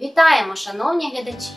Вітаємо, шановні глядачі!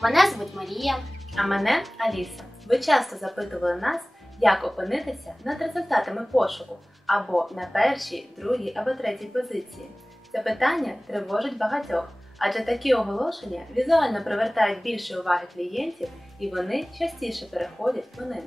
Мене звуть Марія. А мене Аліса. Ви часто запитували нас, як опинитися над результатами пошуку або на першій, другій або третій позиції. Це питання тривожить багатьох, адже такі оголошення візуально привертають більше уваги клієнтів і вони частіше переходять по ним.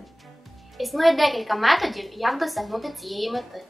Існує декілька методів, як досягнути цієї мети.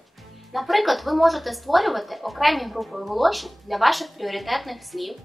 Наприклад, ви можете створювати окремі групи оголошень для ваших пріоритетних слів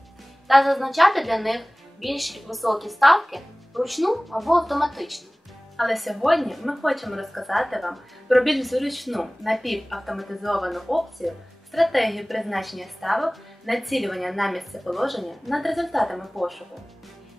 та зазначати для них більш високі ставки вручну або автоматично. Але сьогодні ми хочемо розказати вам про більш зручну напівавтоматизовану опцію, стратегію призначення ставок, націлювання на місцеположення над результатами пошуку.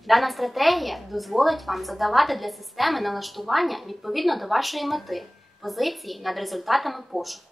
Дана стратегія дозволить вам задавати для системи налаштування відповідно до вашої мети, позиції над результатами пошуку.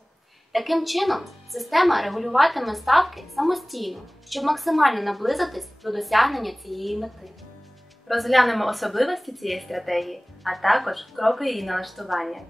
Таким чином, система регулюватиме ставки самостійно, щоб максимально наблизитись до досягнення цієї мети. Розглянемо особливості цієї стратегії, а також кроки її налаштування.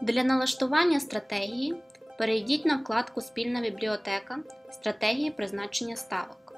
Для налаштування стратегії перейдіть на вкладку Спільна бібліотека Стратегії призначення ставок.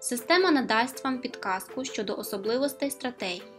Система надасть вам підказку щодо особливостей стратегії.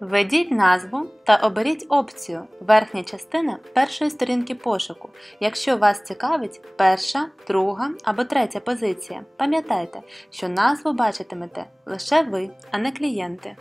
Введіть назву та оберіть опцію Верхня частина першої сторінки пошуку, якщо вас цікавить перша, друга або третя позиція. Пам'ятайте, що назву бачитимете лише ви, а не клієнти.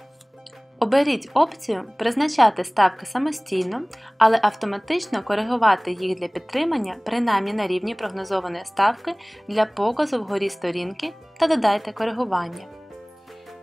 Оберіть опцію Призначати ставки самостійно, але автоматично коригувати їх для підтримання принаймні на рівні прогнозованої ставки для показу вгорі сторінки та додайте коригування.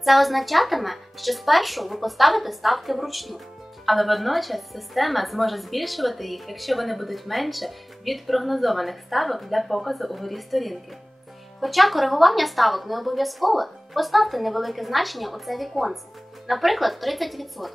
Це означатиме, що спершу ви поставите ставки вручну. Але водночас система зможе збільшувати їх, якщо вони будуть менше від прогнозованих ставок для показу угорі сторінки. Хоча коригування ставок не обов'язкове, поставте невелике значення у це віконце, наприклад, 30%.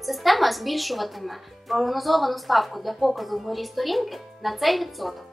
Система збільшуватиме прогнозовану ставку для показу вгорі сторінки на цей відсоток.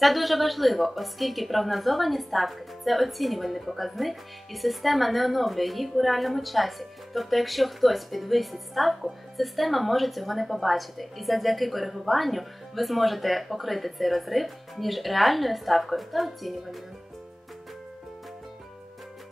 Це дуже важливо, оскільки прогнозовані ставки це оцінювальний показник, і система не оновлює їх у реальному часі. Тобто, якщо хтось підвисить ставку, система може цього не побачити, і завдяки коригуванню ви зможете покрити цей розрив між реальною ставкою та оцінювальною.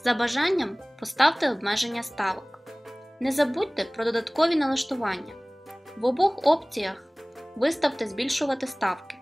За бажанням поставте обмеження ставок. Не забудьте про додаткові налаштування. В обох опціях виставте збільшувати ставки.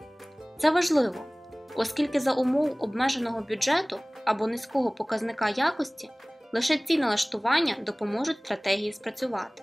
Це важливо, оскільки за умов обмеженого бюджету або низького показника якості лише ці налаштування допоможуть стратегії спрацювати.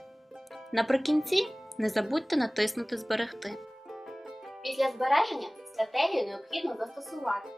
Наприкінці не забудьте натиснути Зберегти. Після збереження стратегію необхідно застосувати.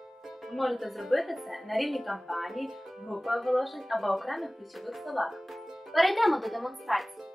Ви можете зробити це на рівні кампанії, групи оголошень або окремих ключових словах. Перейдемо до демонстрації.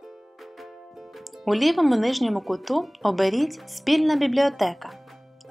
У лівому нижньому куту оберіть Спільна бібліотека.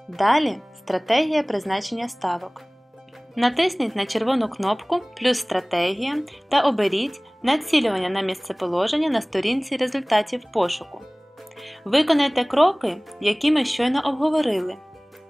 Далі стратегія призначення ставок. Натисніть на червону кнопку плюс стратегія та оберіть націлювання на місцеположення на сторінці результатів пошуку. Виконайте кроки, які ми щойно обговорили.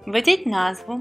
Введіть назву.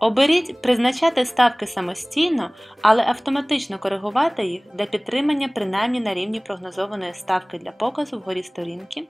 Оберіть призначати ставки самостійно, але автоматично коригувати їх для підтримання принаймні на рівні прогнозованої ставки для показу вгорі сторінки.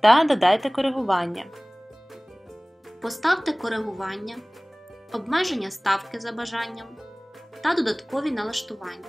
Та додайте коригування. Поставте коригування, обмеження ставки за бажанням та додаткові налаштування.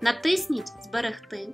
Натисніть Зберегти.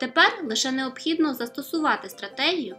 Тепер лише необхідно застосувати стратегію,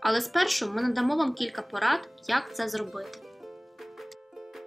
але спершу ми надамо вам кілька порад, як це зробити.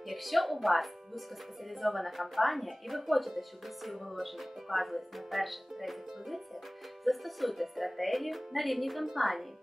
Якщо у вас вузькоспеціалізована кампанія і ви хочете, щоб усі оголошення показувались на перших третіх позиціях, застосуйте стратегію на рівні кампанії.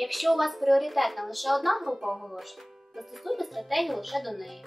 Якщо у вас пріоритетна лише одна група оголошень, застосуйте стратегію лише до неї.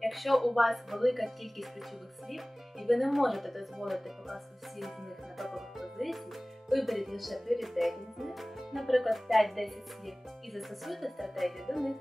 Якщо у вас велика кількість ключових слів і ви не можете дозволити показ усіх з них на топових позицій, виберіть лише пріоритетні з них, наприклад 5-10 слів, і застосуйте стратегію до них.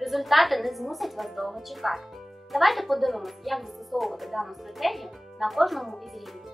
Результати не змусять вас довго чекати. Давайте подивимося, як застосовувати дану стратегію на кожному із рівнів.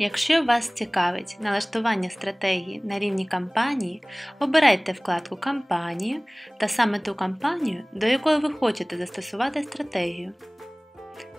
Якщо вас цікавить налаштування стратегії на рівні кампанії, обирайте вкладку Кампанії та саме ту кампанію, до якої ви хочете застосувати стратегію.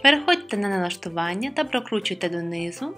Переходьте на налаштування та прокручуйте донизу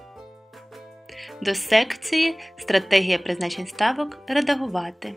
до секції Стратегія призначень ставок Редагувати.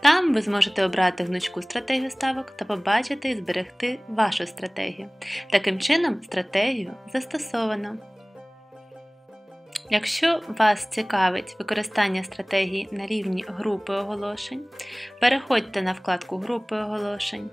Там ви зможете обрати гнучку стратегію ставок та побачити і зберегти вашу стратегію. Таким чином, стратегію застосовано. Якщо вас цікавить використання стратегії на рівні групи оголошень, переходьте на вкладку Групи оголошень.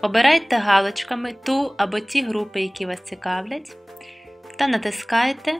Обирайте галочками ту або ті групи, які вас цікавлять, та натискайте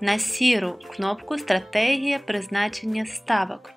на сіру кнопку Стратегія призначення ставок.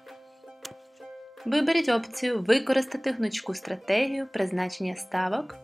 Виберіть опцію Використати гнучку стратегію призначення ставок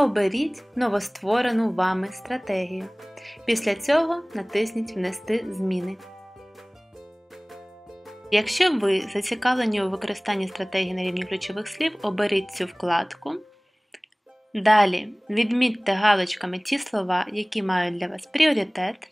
та оберіть новостворену вами стратегію. Після цього натисніть Внести зміни. Якщо ви зацікавлені у використанні стратегії на рівні ключових слів, оберіть цю вкладку. Далі відмітьте галочками ті слова, які мають для вас пріоритет.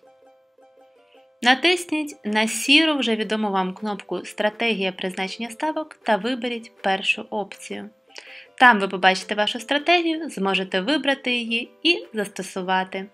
Натисніть на сіру вже відому вам кнопку Стратегія призначення ставок та виберіть першу опцію. Там ви побачите вашу стратегію, зможете вибрати її і застосувати.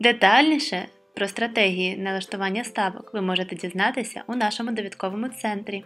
Детальніше про стратегії налаштування ставок ви можете дізнатися у нашому довідковому центрі.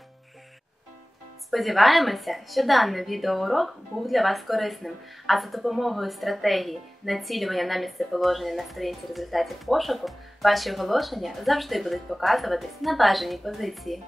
Сподіваємося, що даний відеоурок був для вас корисним, а за допомогою стратегії націлювання на місце положення на сторінці результатів пошуку ваші оголошення завжди будуть показуватись на бажаній позиції.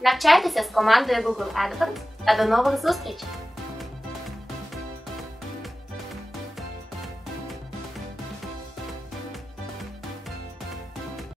Навчайтеся з командою Google AdWords та до нових зустрічей!